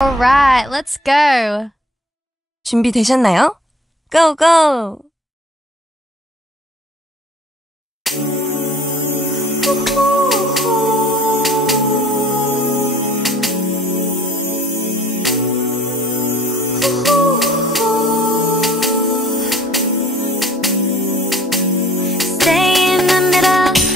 Alright, let's go. 준비되셨나요? Go, go!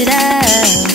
it out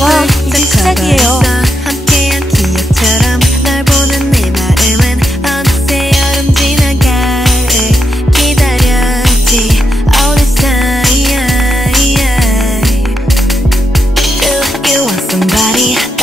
와 아, 이제 시작이에요. 함께한 기억처럼 널 보는 내 마음은 어느새 여름 지나가 기다렸지 all this time Do you somebody?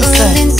Music Fest.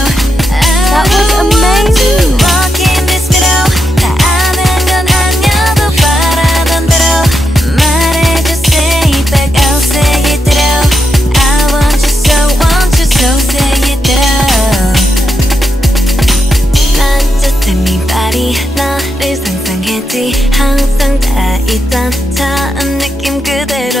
어디 항상 다 있던 처음 느낌 그대로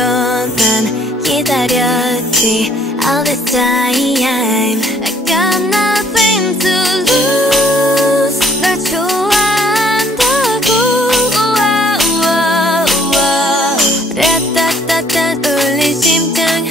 난 기다렸지. All this time I got nothing to lose. 널 좋아한다고. 우와 우와 우와. 라따따따 울린 심장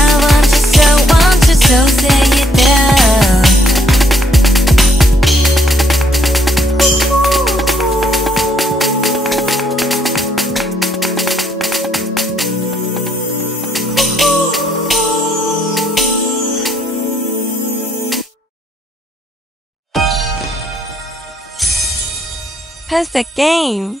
Pass the game!